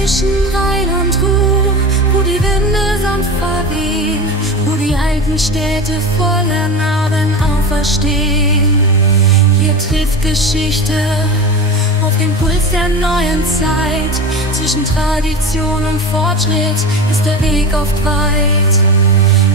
zwischen Rhein und Ruhr, wo die Winde sanft verwehen, wo die alten Städte voller Narben auferstehen. Hier trifft Geschichte auf den Puls der neuen Zeit. Zwischen Tradition und Fortschritt ist der Weg oft weit.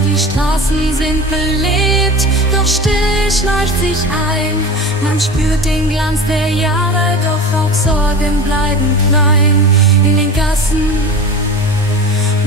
Die Straßen sind belebt, doch still schleicht sich ein. Man spürt den Glanz der Jahre, doch auch Sorgen bleiben klein. In den Gassen,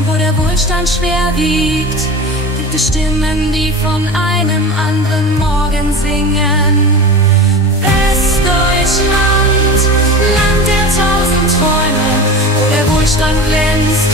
wo der Wohlstand schwer wiegt, gibt es Stimmen, die von einem anderen Morgen singen. Westdeutschland, Land der tausend Träume, wo der Wohlstand glänzt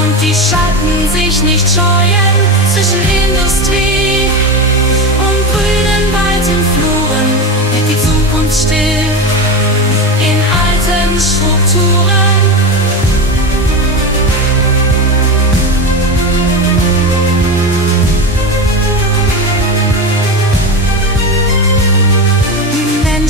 und die Schatten sich nicht scheuen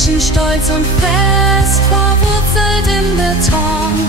Menschen stolz und fest, verwurzelt im Beton,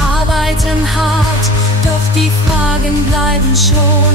arbeiten hart, doch die Fragen bleiben schon.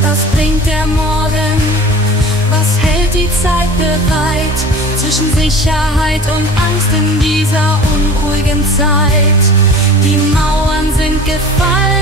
Was bringt der Morgen? Was hält die Zeit bereit? Zwischen Sicherheit und Angst in dieser unruhigen Zeit. Die Mauern sind gefallen,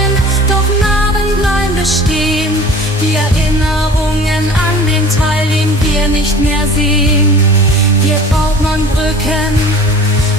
Brücken,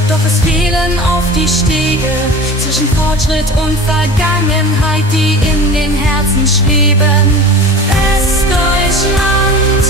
doch es fehlen oft die Stege zwischen Fortschritt und Vergangenheit, die in den Herzen schweben. Westdeutschland,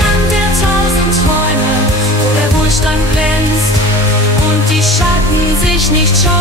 Land der tausend Träume, wo der Wohlstand glänzt und die Schatten sich nicht scheuen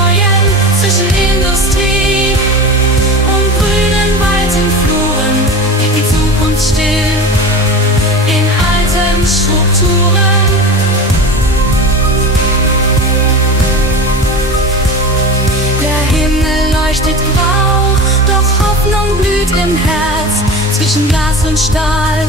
leuchtet grau, doch Hoffnung blüht im Herz. Zwischen Glas und Stahl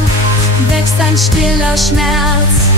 wächst ein stiller Schmerz.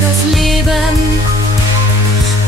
Das Leben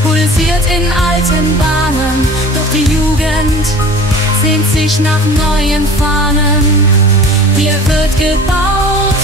pulsiert in alten Bahnen, doch die Jugend sehnt sich nach neuen Fahnen. Hier wird gebaut,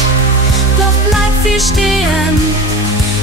doch bleibt sie stehen.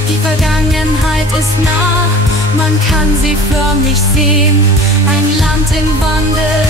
Die Vergangenheit ist nah, man kann sie förmlich sehen. Ein Land im Wandel,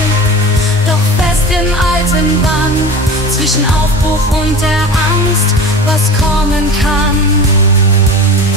doch fest im alten Bann. Zwischen Aufbruch und der Angst, was kommen kann.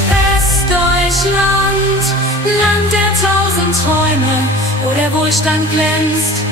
Westdeutschland, Land der tausend Träume, wo der Wohlstand glänzt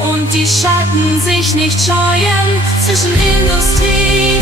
und die Schatten sich nicht scheuen zwischen Industrie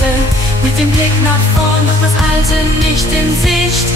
Geschichte mit dem Blick nach vorn, doch das Alte nicht in Sicht.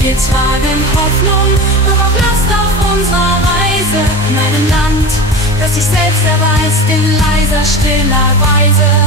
Wir tragen Hoffnung, doch auch Last auf unserer Reise in einem Land, das sich selbst erweist in leiser, stiller Weise.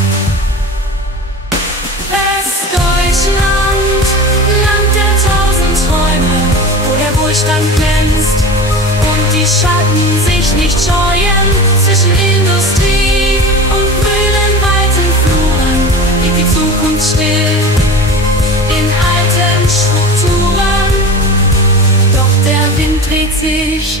Dreht sich,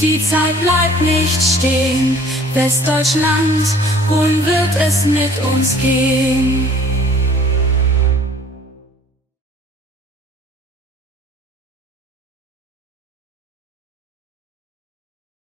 die Zeit bleibt nicht stehen. Westdeutschland, wohin wird es mit uns gehen?